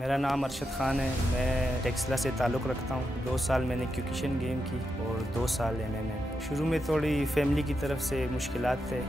मेरा नाम अरशद ख़ान है। मैं टेक्सला से ताल्लुक़ रखता हूँ। दो साल मैंने क्यूकिशन गेम की और दो साल एम एम शुरू में थोड़ी फैमिली की तरफ़ से मुश्किल थे।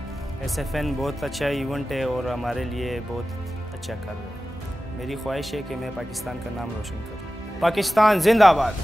एस एफ़ एन बहुत अच्छा इवेंट है और हमारे लिए बहुत अच्छा कर रहा है। मेरी ख्वाहिश है कि मैं पाकिस्तान का नाम रोशन करूँ। पाकिस्तान, जिंदाबाद।